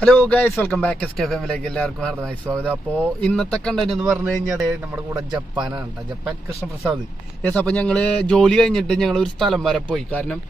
Hello guys welcome back S K ഫാമിലേക്ക് എല്ലാവർക്കും ഹാർദമായി സ്വാഗതം. അപ്പോൾ ഇന്നത്തെ കണ്ടന്റ് എന്ന് പറഞ്ഞു കഴിഞ്ഞാൽ നമ്മുടെ കൂടെ ജപ്പാനാണ് കേട്ടോ ജപ്പാൻ കൃഷ്ണപ്രസാദ് യെസ് അപ്പോൾ ഞങ്ങൾ ജോലി കഴിഞ്ഞിട്ട് ഞങ്ങൾ ഒരു സ്ഥലം വരെ പോയി. കാരണം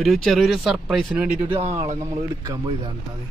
ഒരു ചെറിയൊരു സർപ്രൈസിന് വേണ്ടിയിട്ട് ഒരു ആളെ നമ്മൾ എടുക്കാൻ പോയതാണ് കേട്ടോ അത്.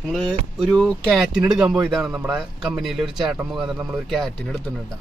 നമ്മൾ ഒരു ക്യാറ്റിന് എടുക്കാൻ പോയതാണ് നമ്മുടെ കമ്പനിയിലെ ഒരു ചേട്ടൻ മുഖാന്തരം നമ്മൾ ഒരു ക്യാറ്റിന് എടുത്തിട്ടുണ്ട്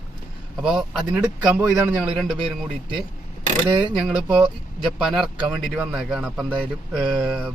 അപ്പോൾ അതിനെടുക്കാൻ പോയതാണ് ഞങ്ങൾ രണ്ടുപേരും കൂടിയിട്ട്. അവിടെ ഞങ്ങളിപ്പോ ജപ്പാൻ ഇറക്കാൻ വേണ്ടിട്ട് വന്നേക്കാണ്. അപ്പൊ എന്തായാലും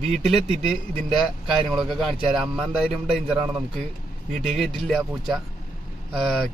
വീട്ടിലെത്തിയിട്ട് ഇതിന്റെ കാര്യങ്ങളൊക്കെ കാണിച്ചു തരാം. അമ്മ എന്തായാലും ഡേഞ്ചറാണ് നമുക്ക് വീട്ടിൽ കയറ്റില്ല പൂച്ച.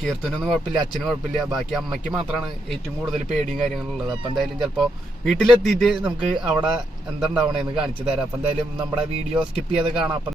കീർത്തനൊന്നും കുഴപ്പമില്ല അച്ഛനും കുഴപ്പമില്ല. ബാക്കി അമ്മയ്ക്ക് മാത്രമാണ് ഏറ്റവും കൂടുതൽ പേടിയും കാര്യങ്ങളും ഉള്ളത്. അപ്പൊ എന്തായാലും ചിലപ്പോ വീട്ടിലെത്തിയിട്ട് നമുക്ക് അവിടെ എന്താ ഉണ്ടാവണേന്ന് കാണിച്ചു തരാം. അപ്പൊ എന്തായാലും നമ്മുടെ വീഡിയോ സ്കിപ്പ് ചെയ്ത് കാണാം.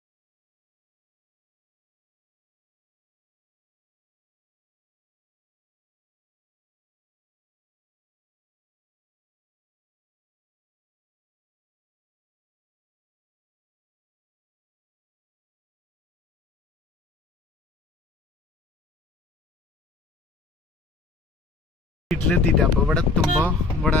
വീട്ടിലെത്തിയിട്ട് അപ്പൊ ഇവിടെ എത്തുമ്പോ ഇവിടെ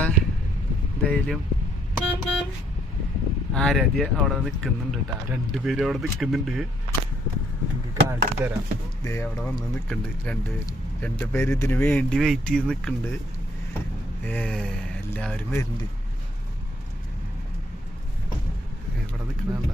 എന്തായാലും ആരാധ്യ അവിടെ നിൽക്കുന്നുണ്ട് കേട്ടോ രണ്ടുപേരും അവിടെ നിൽക്കുന്നുണ്ട് കാണിച്ചു തരാം. ദേ അവിടെ വന്ന് നിൽക്കുന്നുണ്ട് രണ്ടുപേര് രണ്ടുപേര് ഇതിന് വേണ്ടി വെയിറ്റ് ചെയ്ത് നിൽക്കുന്നുണ്ട് ഏ എല്ലാവരും വരുന്നുണ്ട്. ഇവിടെ നിൽക്കണണ്ട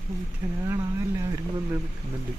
പൂച്ചനാണോ എല്ലാവരും വന്ന് നിൽക്കുന്നുണ്ട്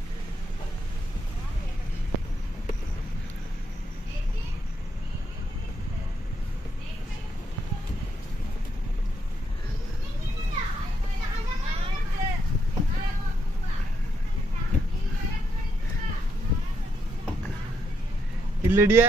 ഇല്ലടിയ.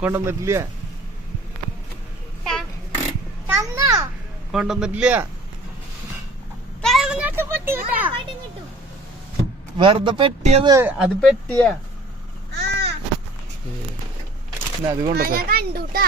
കൊണ്ടുവന്നിട്ടില്ല. കൊണ്ടുവന്നിട്ടില്ല. വെറുതെ പെട്ടിയത്. അത് പെട്ടിയാ. അത് കൊണ്ടോ ഞാൻ കണ്ടുട്ടാ.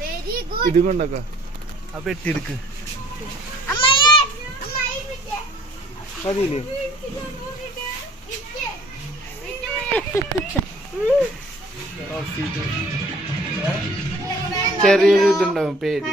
വെരി ഗുഡ് ഇത് കൊണ്ടൊക്കെ ആ പെട്ടി എടുക്ക്. മതിയില്ലേ? ചെറിയൊരു ഇതുണ്ടാവും പേര്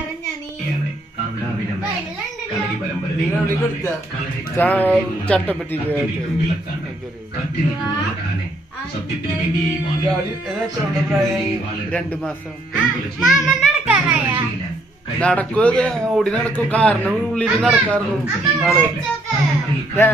ചട്ടപ്പെട്ടി രണ്ടു മാസം നടക്കുക ഓടി നടക്കും കാറിന്റെ ഉള്ളിൽ നടക്കാറുന്നു ആൾ. ഏ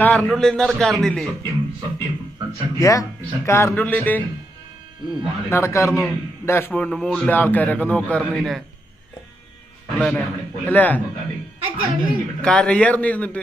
കാറിന്റെ ഉള്ളിൽ നടക്കാറുന്നില്ലേ? ഏ കാറിന്റെ ഉള്ളിൽ നടക്കാറുന്നു. ഡാഷ്ബോർഡിന്റെ മുകളിൽ ആൾക്കാരൊക്കെ നോക്കാറുന്നു ഇതിനെ. അല്ലേ? ഇരുന്നിട്ട്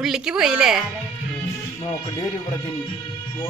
ഉള്ളിക്ക് പോയില്ലേ? നോക്കേണ്ടി വരും ഇവിടെ.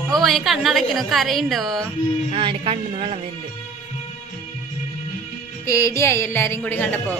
ഓ അതിന് കണ്ണടക്കണു കരയുണ്ടോ ആ അതിന് കണ്ണിന്ന് വെള്ളം വരുന്നുണ്ട് പേടിയായി എല്ലാരും കൂടി കണ്ടപ്പോ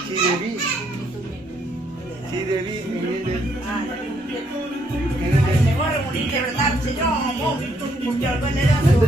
ശ്രീദേവി ശ്രീദേവി എങ്ങനെയുണ്ട്?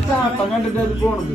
ചാട്ടം കണ്ടിട്ട് അത് പോണത്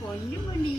പൊന്നുമണി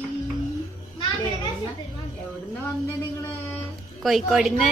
എവിടുന്ന് വന്നേ നിങ്ങൾ? കോഴിക്കോടിന്ന്.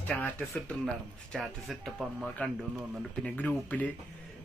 സ്റ്റാറ്റസ് ഇട്ടിട്ടുണ്ടായിരുന്നു. സ്റ്റാറ്റസ് ഇട്ടപ്പോ അമ്മ കണ്ടു എന്ന് തോന്നുന്നുണ്ട്. പിന്നെ ഗ്രൂപ്പിൽ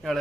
ഞങ്ങൾ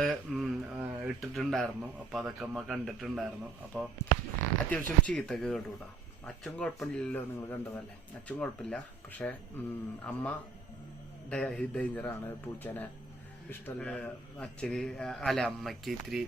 ഇട്ടിട്ടുണ്ടായിരുന്നു. അപ്പൊ അതൊക്കെ അമ്മ കണ്ടിട്ടുണ്ടായിരുന്നു. അപ്പൊ അത്യാവശ്യം ചീത്തൊക്കെ കേട്ടു കേട്ടോ അച്ഛൻ കുഴപ്പമില്ലല്ലോ നിങ്ങൾ കണ്ടതല്ലേ? അച്ഛൻ കുഴപ്പമില്ല. പക്ഷെ അമ്മ ഡേഞ്ചറാണ് പൂച്ചനെ ഇഷ്ടമല്ല. അച്ഛന് അല്ല അമ്മയ്ക്ക് ഇത്തിരി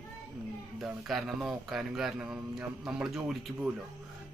ഇതാണ്. കാരണം നോക്കാനും കാരണങ്ങളും നമ്മൾ ജോലിക്ക് പോകുമല്ലോ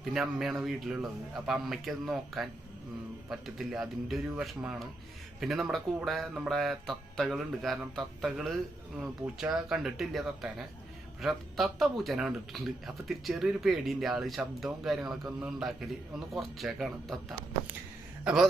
പിന്നെ അമ്മയാണ് വീട്ടിലുള്ളത്. അപ്പൊ അമ്മയ്ക്ക് അത് നോക്കാൻ പറ്റത്തില്ല. അതിന്റെ ഒരു വിഷമമാണ്. പിന്നെ നമ്മുടെ കൂടെ നമ്മുടെ തത്തകളുണ്ട്. കാരണം തത്തകൾ പൂച്ച കണ്ടിട്ടില്ല തത്തേനെ. പക്ഷെ തത്ത പൂച്ചനെ കണ്ടിട്ടുണ്ട്. അപ്പൊ ഇത്തിരി ചെറിയൊരു പേടിയുണ്ട്. ആൾ ശബ്ദവും കാര്യങ്ങളൊക്കെ ഒന്ന് ഉണ്ടാക്കൽ ഒന്ന് കുറച്ചേക്കാണ് തത്ത. അപ്പൊ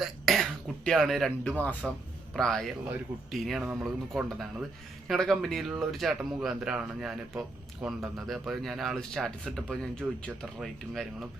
കുട്ടിയാണ് രണ്ടു മാസം പ്രായമുള്ള ഒരു കുട്ടീനെയാണ് നമ്മൾ ഒന്ന് കൊണ്ടുവന്നത്. ഞങ്ങളുടെ കമ്പനിയിലുള്ള ഒരു ചേട്ടൻ മുഖാന്തരമാണ് ഞാനിപ്പോൾ കൊണ്ടുവന്നത്. അപ്പോൾ ഞാൻ ആൾ സ്റ്റാറ്റസ് ഇട്ടപ്പോൾ ഞാൻ ചോദിച്ചു എത്ര റേറ്റും കാര്യങ്ങളും.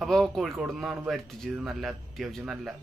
അപ്പോൾ കോഴിക്കോട് നിന്നാണ് വരുത്തിച്ചത്. നല്ല അത്യാവശ്യം നല്ല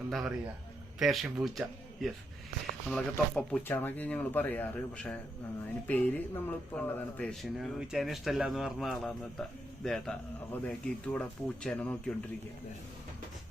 എന്താ പറയുക പേർഷ്യൻ പൂച്ച. യെസ് നമ്മളൊക്കെ തൊപ്പ എന്നൊക്കെ ഞങ്ങൾ പറയാറ്. പക്ഷെ അതിന് പേര് നമ്മൾ കൊണ്ടതാണ് പേഷ്യന് പൂച്ചേനെ ഇഷ്ടമല്ല എന്ന് പറഞ്ഞ ആളാന്ന് കേട്ടാ. ദേട്ടാ അപ്പോൾ ദേക്കിയിട്ട് കൂടെ പൂച്ചേനെ നോക്കിക്കൊണ്ടിരിക്കുക ദേ,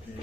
ദേ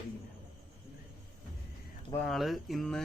അപ്പൊ ആൾ ഇന്ന്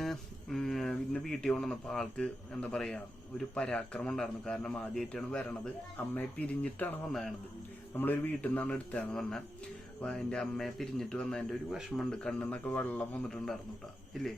ഇന്ന് വീട്ടിൽ കൊണ്ടുവന്നപ്പോ ആൾക്ക് എന്താ പറയാ ഒരു പരാക്രമം ഉണ്ടായിരുന്നു. കാരണം ആദ്യമായിട്ടാണ് വരണത്. അമ്മയെ പിരിഞ്ഞിട്ടാണ് വന്നത് നമ്മളൊരു വീട്ടിൽ നിന്നാണ് എടുത്തതെന്ന് പറഞ്ഞാൽ അപ്പൊ എന്റെ അമ്മയെ പിരിഞ്ഞിട്ട് വന്നതിന്റെ ഒരു വിഷമമുണ്ട്. കണ്ണിൽ നിന്നൊക്കെ വെള്ളം വന്നിട്ടുണ്ടായിരുന്നു കേട്ടോ ഇല്ലേ?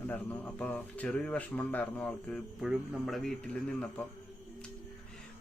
ഉണ്ടായിരുന്നു. അപ്പൊ ചെറിയൊരു വിഷമം ഉണ്ടായിരുന്നു ആൾക്ക് ഇപ്പോഴും നമ്മുടെ വീട്ടിൽ നിന്നപ്പോൾ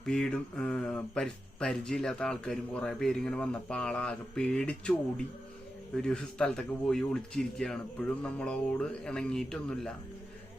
വീടും പരി- പരിചയമില്ലാത്ത ആൾക്കാരും കുറെ പേരിങ്ങനെ വന്നപ്പോൾ ആളാകെ പേടിച്ചോടി ഒരു സ്ഥലത്തൊക്കെ പോയി ഒളിച്ചിരിക്കുകയാണ്. ഇപ്പോഴും നമ്മളോട് ഇണങ്ങിയിട്ടൊന്നുമില്ല.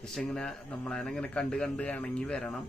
ജസ്റ്റ് ഇങ്ങനെ നമ്മളതിനെ കണ്ട് കണ്ട് ഇണങ്ങി വരണം.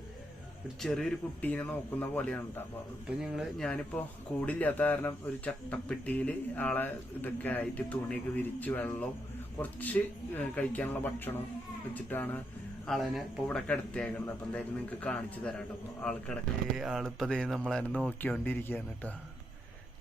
ഒരു ചെറിയൊരു കുട്ടീനെ നോക്കുന്ന പോലെയാണ് കേട്ടോ അപ്പോൾ ഇപ്പം ഞങ്ങൾ ഞാനിപ്പോൾ കൂടില്ലാത്ത കാരണം ഒരു ചട്ടപ്പെട്ടിയിൽ ആളെ ഇതൊക്കെ ആയിട്ട് തുണിയൊക്കെ വിരിച്ച് വെള്ളവും കുറച്ച് കഴിക്കാനുള്ള ഭക്ഷണം വെച്ചിട്ടാണ് ആളതിനെ ഇപ്പൊ ഇവിടെ കിടത്തിയേക്കുന്നത്. അപ്പൊ എന്തായാലും നിങ്ങക്ക് കാണിച്ചു തരാം കേട്ടോ. ആൾ കിടക്ക ആളിപ്പോ ദേ നമ്മളതിനെ നോക്കിക്കൊണ്ടിരിക്കുകയാണ് കേട്ടോ.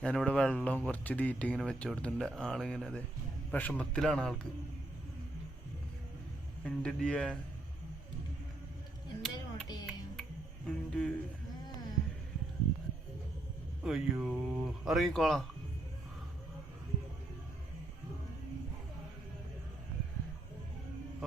ഞാനിവിടെ വെള്ളവും കുറച്ച് തീറ്റ ഇങ്ങനെ വെച്ചു കൊടുത്തിട്ടുണ്ട്. ആളിങ്ങനെ അതെ വിഷമത്തിലാണ് ആൾക്ക്. ദിയ എന്റെ അയ്യോ ഇറങ്ങിക്കോളാം.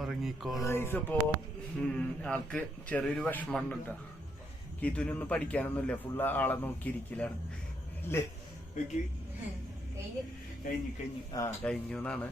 ഉറങ്ങിക്കോളാം. അപ്പോ ആൾക്ക് ചെറിയൊരു വിഷമമുണ്ട്. കേട്ടോ പഠിക്കാനൊന്നും പഠിക്കാനൊന്നുമില്ല. ഫുള്ള് ആളെ നോക്കിയിരിക്കലാണ്. അല്ലേ കഴിഞ്ഞു. കഴിഞ്ഞു ആ കഴിഞ്ഞു എന്നാണ്.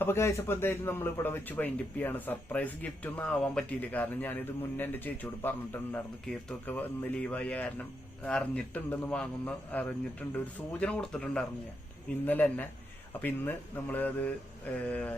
അപ്പൊ കാഴ്ച അപ്പൊ എന്തായാലും നമ്മൾ ഇവിടെ വെച്ച് വൈൻഡപ്പ് ചെയ്യാണ്. സർപ്രൈസ് ഗിഫ്റ്റ് ഒന്നും ആവാൻ പറ്റിയില്ല. കാരണം ഞാനിത് മുന്നേ എന്റെ ചേച്ചിയോട് പറഞ്ഞിട്ടുണ്ടായിരുന്നു. കീർത്തൊക്കെ വന്ന് ലീവായ കാരണം അറിഞ്ഞിട്ടുണ്ടെന്ന് വാങ്ങുന്ന അറിഞ്ഞിട്ടുണ്ട്. ഒരു സൂചന കൊടുത്തിട്ടുണ്ടായിരുന്നു ഞാൻ. ഇന്നലെ തന്നെ. അപ്പൊ ഇന്ന് നമ്മൾ അത്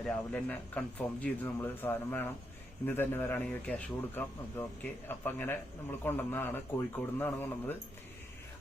രാവിലെ തന്നെ കൺഫേം ചെയ്ത് നമ്മൾ സാധനം വേണം. ഇന്ന് തന്നെ വരാണെങ്കിൽ ക്യാഷ് കൊടുക്കാം. നമുക്ക് ഓക്കെ അപ്പൊ അങ്ങനെ നമ്മൾ കൊണ്ടുവന്നതാണ്. കോഴിക്കോട് നിന്നാണ് കൊണ്ടുവന്നത്.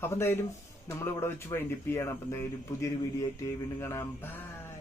അപ്പൊ എന്തായാലും നമ്മളിവിടെ വെച്ച് വൈൻഡപ്പ് ചെയ്യണം. അപ്പൊ എന്തായാലും പുതിയൊരു വീഡിയോ ആയിട്ട് വീണ്ടും കാണാം. ബൈ